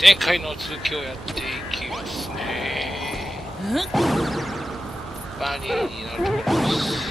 前回の続きをやっていきますね。バニーになるとす。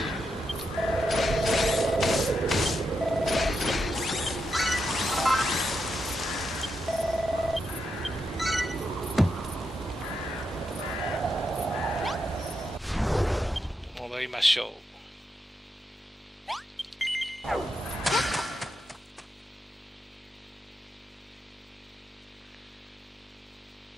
戻りましょう。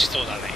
しそうだね。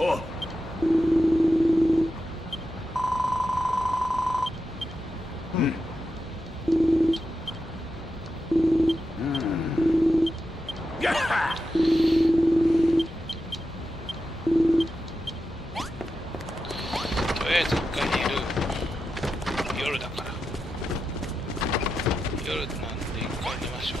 夜なんで一回寝ましょう、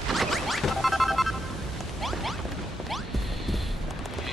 え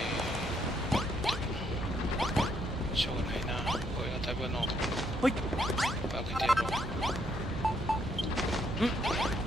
ー、しょうがないなこういう食べのはい。バケテやろううん。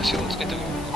足をつけておきます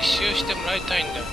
一周してもらい。たい。んだよね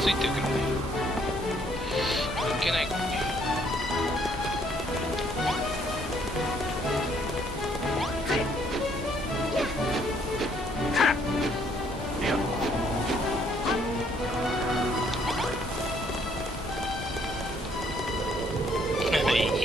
つい。てくるね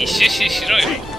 行行行，行。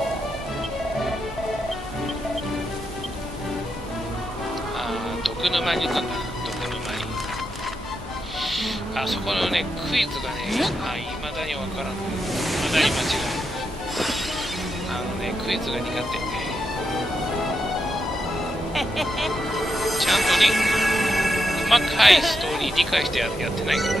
返してやってないから。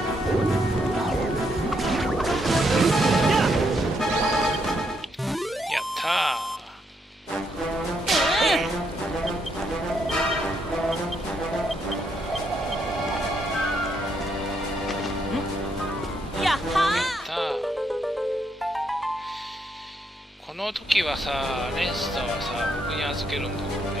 機はさレンスターはさ僕に預けるんだけどね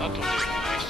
後でお願もらいいで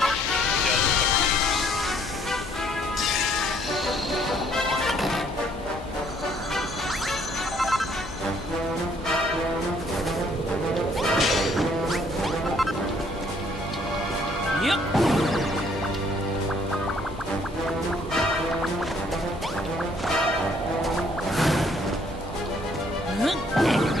す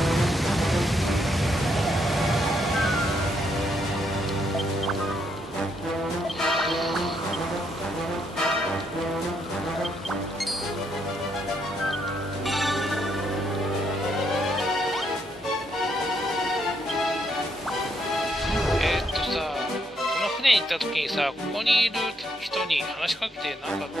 こにいる人に話しかけてなかった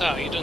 菜一顿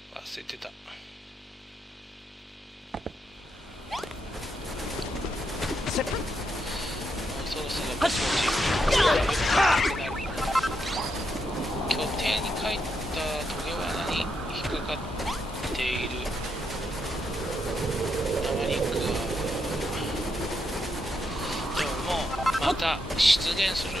出現する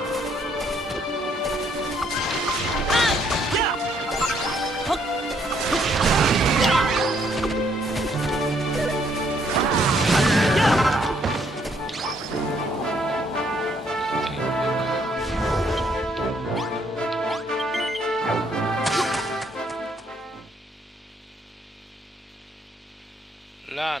のあ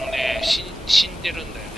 のね死んでるんだよ。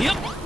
Yep.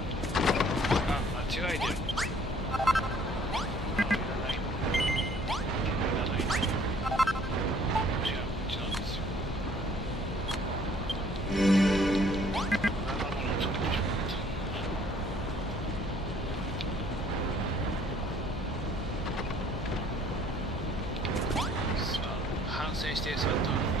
あ反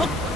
は